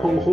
โอ้โห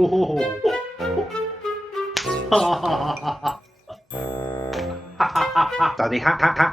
สวัสดีครับครับครับ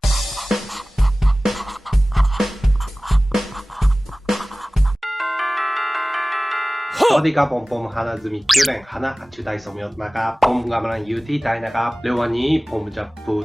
สวัสดีครับผมผมฮานาซึมิชื่อเล่นฮานาชื่อไดสมยศนะครับผมกำลังอยู่ที่ไทยนะครับเร็ววันนี้ผมจะพูด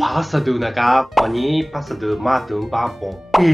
ภาษาดูนะครับวันนี้ภาษาดูมาถึงบ้านผมเอ๊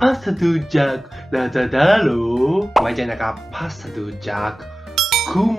ะภาษาดูจากลาซาด้าเหรอไม่ใช่นะครับภาษาดูจากคุณ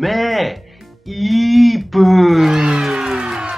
แม่ญี่ปุ่น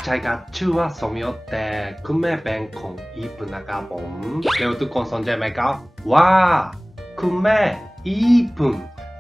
ใช่ครับชื่อว่าสมยศแต่คุณแม่เป็นของญี่ปุ่นนะครับผมเร็วทุกคนสนใจไหมครับว่าคุณแม่ญี่ปุ่น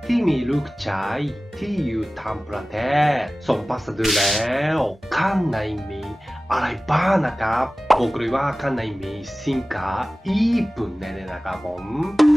ที่มีลูกชายที่อยู่ต่างประเทศส่งภาษาดูแล้ว ข้างในมี อะไรบ้างนะครับบอกเลยว่าข้างในมีสินค้าญี่ปุ่นแน่ๆนะครับผม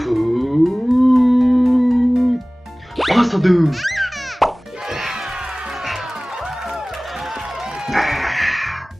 ฟูภาษาดู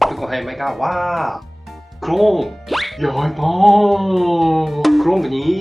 ทุกคนเห็นไหมครับว่าโครงใหญ่มากโครงนี้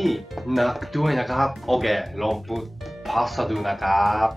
หนักด้วยนะครับ โอเคลองพูดภาษาดูนะครับ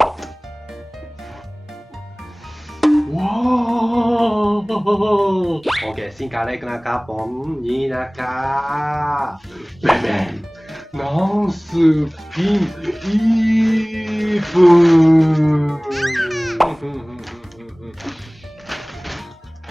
ว้าว โอเคสินค้าเล็กนะครับผมนี่นะครับแบนแบนหนังสือพิมพ์ญี่ปุ่น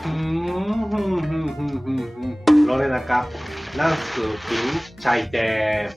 อืมรู้เลยนะครับหนังสือพิมพ์ใช้แต่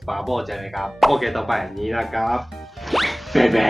บาโบใช่ไหมครับ โอเคต่อไปอันนี้นะครับเบเบ้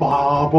บาโบ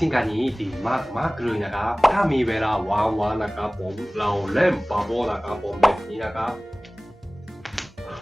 สินค้านี้ดีมากมากเลยนะครับ ถ้ามีเวลาว่างๆนะครับผมเราเล่นบาโบนะครับผมแบบนี้นะครับ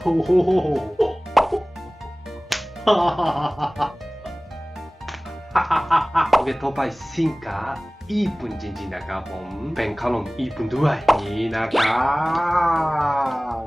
โอ้โห โอเคต่อไปสินค้าญี่ปุ่นจริงๆนะครับผมเป็นขนมญี่ปุ่นด้วยนี่นะครับ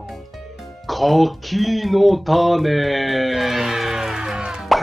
柿の種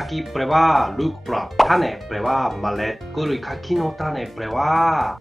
กิแปลว่าลูกปรับท่าเนแปลว่าเมล็ดกุริคาคิโนท่าเนแปลว่า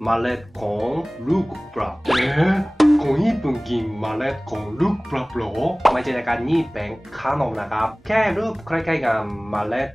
เมล็ดของลูกปรับเอ๊ะของญี่ปุ่นกินเมล็ดของลูกปรับหรอไม่ใช่ในการนี่เป็นขนมนะครับ แค่รูปคล้ายๆกับเมล็ด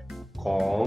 ของ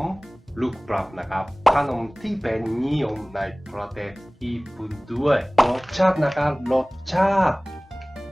ลูกปรับนะครับขนมที่เป็นนิยมในประเทศญี่ปุ่นด้วยรสชาตินะครับรสชาติ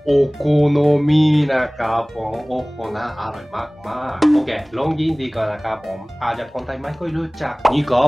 โอโคโนมินะครับผมโอโคนาอร่อยมากมากโอเคลองยินดีก่อนนะครับผมอาจจะคนไทยไม่ค่อยรู้จักนี่ก็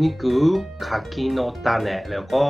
นี่คือคากิโนตาเนะแล้วก็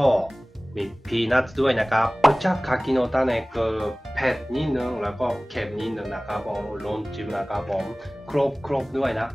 มีพีนัทด้วยนะครับรสชาติคากิโนตาเนะคือเผ็ดนิดนึงแล้วก็เค็มนิดนึงนะครับผมลองจิมนะครับผมครบครบด้วยนะ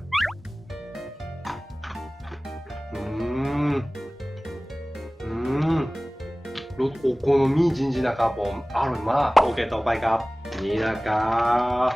รสโอโคโนมิจริงๆนะครับผมอร่อยมากโอเคต่อไปครับ นี่นะครับ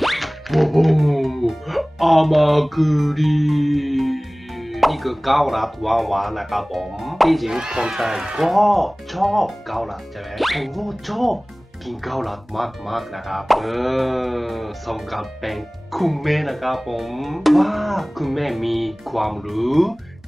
โอ้โหอามากุรินี่คือเกาลัดหวานๆนะครับผมที่จริงคนไทยก็ชอบเกาลัดใช่ไหมผมก็ชอบกินเกาลัดมากๆนะครับ เออสมกับเป็นคุณแม่นะครับผมว่าคุณแม่มีความรู้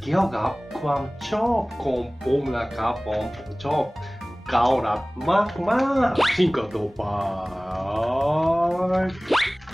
เกี่ยวกับความชอบของผมนะครับผมผมชอบ เกาลัดมากๆชิงก็ต่อไป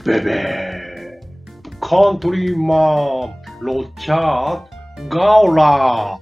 เบเบ้คันทรีมารสชาติเกาลัด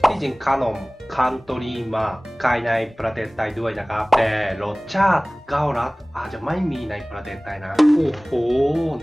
ที่จริงขนมคันตรีมาขายในประเทศไทยด้วยนะครับ แต่รสชาติเกาลัดอาจจะไม่มีในประเทศไทยนะ โอ้โห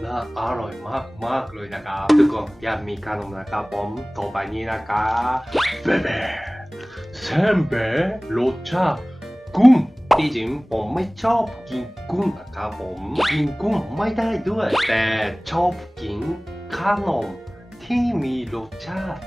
น่าอร่อยมากๆเลยนะครับ ทุกคนอยากมีขนมนะครับผมต่อไปนี้นะครับเบเบ้เซนเบรสชาติ กุ้งที่จริงผมไม่ชอบกินกุ้งนะครับผมกินกุ้งไม่ได้ด้วย แต่ชอบกินขนมที่มีรสชาติ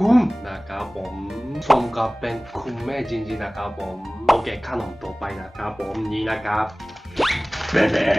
กุ้งนะครับผมสมกับเป็นคุณแม่จริงๆนะครับผมโอเคขนมต่อไปนะครับผมนี่นะครับเบเบ้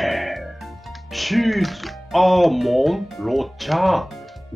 ชีสอัลมอนด์รสชาติ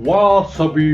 วาซาบิ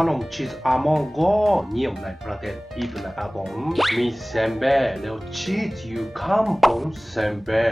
ขนมชีสอัลมอนด์ก็นิยมในประเทศญี่ปุ่นนะครับผมมีเซมเบ้แล้วชีสอยู่ข้างบนเซมเบ้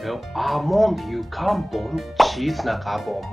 แล้วอัลมอนด์อยู่ข้างบนชีสนะครับผม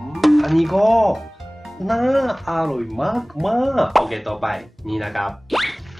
อันนี้ก็น่าอร่อยมากมากโอเคต่อไปนี่นะครับ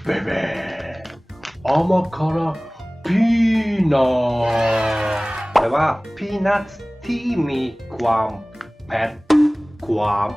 เบเบ้อามาคาราพีนาแปลว่าพีนัทที่มีความแผ็ดความ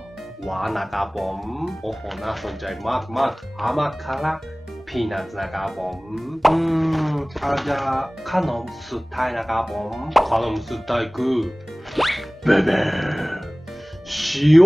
วานนะครับผม โอ้โห น่าสนใจมากมากอามาคาระพีนัทนะครับผม อืมอาจจะขนมสุดท้ายนะครับผม ขนมสุดท้ายคือเบเบชิโอ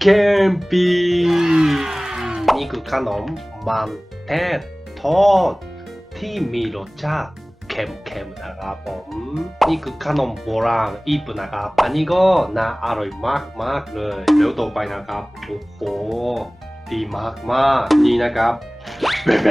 เคมปีนี่คือขนมมันเทศทอดที่มีรสชาติ เค็มๆนะครับผม นี่คือขนมโบราณญี่ปุ่นนะครับ อันนี้ก็น่าอร่อยมากๆเลยเดี๋ยวต่อไปนะครับ โอ้โห ดีมากๆ นี่นะครับเบเบ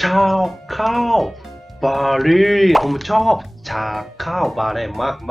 ชาวข้าวบาเรีผมชอบชาข้าวบาเร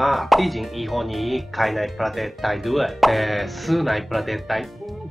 มากๆ ที่จริงยี่ห้อนี้ขายในประเทศไทยด้วย แต่ซื้อในประเทศไทย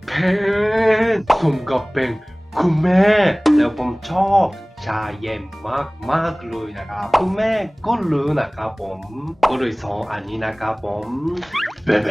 แพงสมกับเป็น คุณแม่ แล้วผมชอบชาเย็นมากมากๆเลยนะครับคุณแม่ก็รู้นะครับผมก็เลยสองอันนี้นะครับผมเบเบ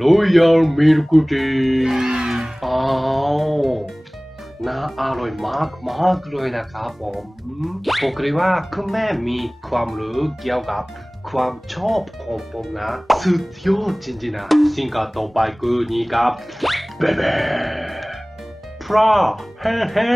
รอยัลมิลค์ทีอ้าวน่าอร่อยมากมากๆเลยนะครับผมผมคิดว่าคุณแม่มีความรู้เกี่ยวกับความชอบของผมนะ สุดยอดจริงๆนะ สิ่งがต่อไปคือนี่ครับเบ เบพระแห้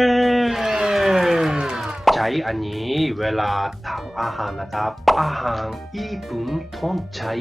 งๆใช้อันนี้เวลาทำอาหารนะครับ อาหารญี่ปุ่นต้องใช้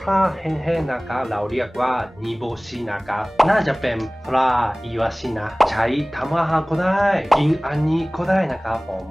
พระแห้งๆนะครับเราเรียกว่านิโบชินะครับน่าจะเป็นปลาอิวาชินะใช้ทำอาหารก็ได้ กินอันนี้ก็ได้นะครับผม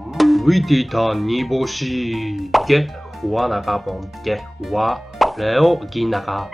วิธีทำนิโบชิเก็บหัวนะครับผมเก็บหัวแล้วกินนะครับ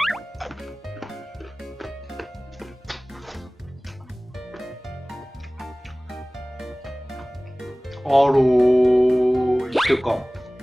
あるというか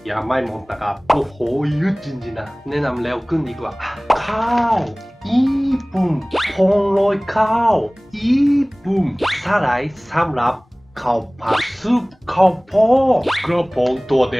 やばいもんだがもうこういう人事なねなむれをくんでいくわ顔一分本来顔一分さらい三ラ ข้าวผัดซุปข้าวโพดกระป๋องตัวแด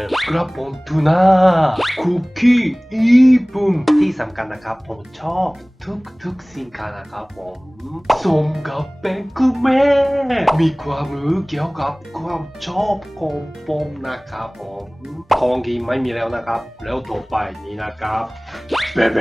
งกระป๋องทูน่าคุกกี้ญี่ปุ่นที่สำคัญนะครับ ผมชอบทุกทุกสินค้านะครับผมสมกับเป็นคุณแม่ มีความรู้เกี่ยวกับความชอบของผมนะครับผมของกินไม่มีแล้วนะครับ แล้วต่อไปนี้นะครับเบเบ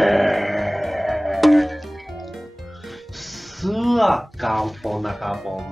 เสื้อกาวปงนะครับผม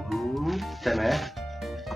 ใช่ไหม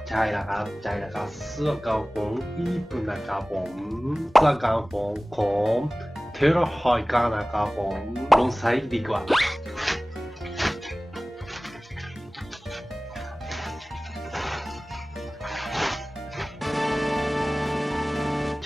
ใช่นะครับใช่นะครับเสื้อกาวปงญี่ปุ่นนะครับผมเสื้อกาวปงของเทราไฮกานะครับผมลองใส่ดีกว่า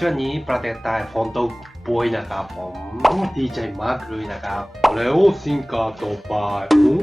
ช่วงนี้ประเทศไทยฝนตกป่วยนะครับผมดีใจมากเลยนะครับแล้วสิ่งกาต่อไปโอ้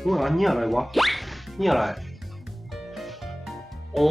โอ้อันนี้อะไรวะนี่อะไรโอ้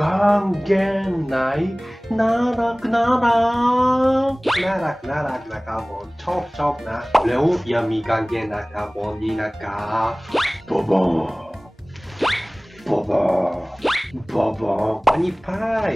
กางเกงในน่ารักน่ารักน่ารักน่ารักนะครับผมชอบชอบนะ แล้วยังมีกางเกงนะครับผมนี่นะครับบ๊อบอบอบ บอบอกอันนี้ป้าย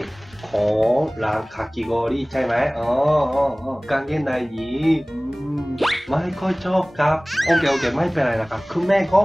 ของร้านคากิโกริใช่ไหมอ๋ออการเล่นไหยีไม่ค่อยชอบครับ โอเคโอเคไม่เป็นไรนะครับ คือแม่ก็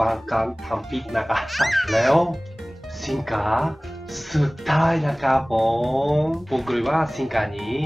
บางการทำผิดนะครับแล้วสินค้าสุดท้ายนะครับผมผมคิดว่าสินค้านี้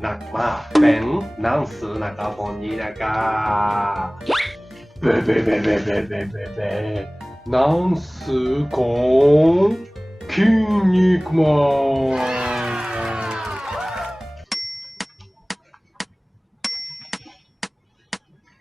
หนักมากเป็นหนังสือนะครับผมนี้นะครับเบ๊เบ๊เบ๊เบ๊เบ๊เบ๊เบ๊หนังสือของ 筋肉マン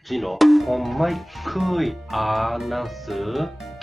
จริงเหรอผมไม่เคยอ่านหนังสือ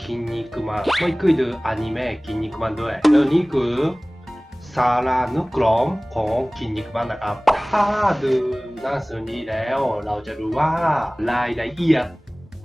筋肉マンไม่เคยดูอนิเมะ筋肉マンด้วยแล้วนี่คือสารานุกรมของ筋肉マンนะครับ ถ้าดูหนังสือนี้แล้วเราจะรู้ว่ารายละเอียด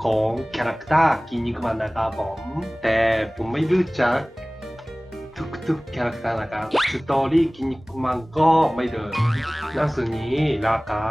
ของคาแรคเตอร์筋肉マンนะครับผม แต่ผมไม่รู้จัก ทุกๆキャラクターนะครับสตอรี่กินมันก็ไม่เดินหนังสือนี้ราคา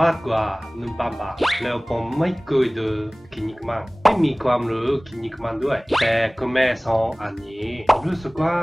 มากกว่าหนึ่งพันบาทแล้วผมไม่เคยดูกินมันไม่มีความรู้กินมันด้วย แต่คุณแม่สอนอันนี้รู้สึกว่า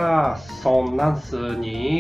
สอนหนังสือนี้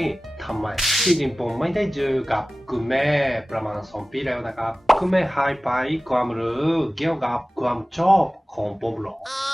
ทำไมที่จริงผมไม่ได้เจอกับคุณแม่ประมาณสองปีแล้วนะครับคุณแม่หายไปความรู้เกี่ยวกับความชอบของผมหรอ Oh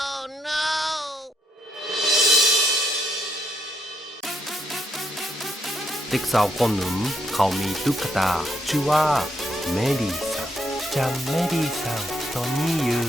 เด็กสาวคนหนึ่งเขามีตุ๊กตา ชื่อว่าเมดี้ซังจำเมดี้ซังตอนนี้อยู่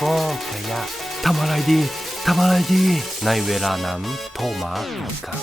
กองขยะทำอะไรดีทำอะไรดี ในเวลานั้นโทมัสกับ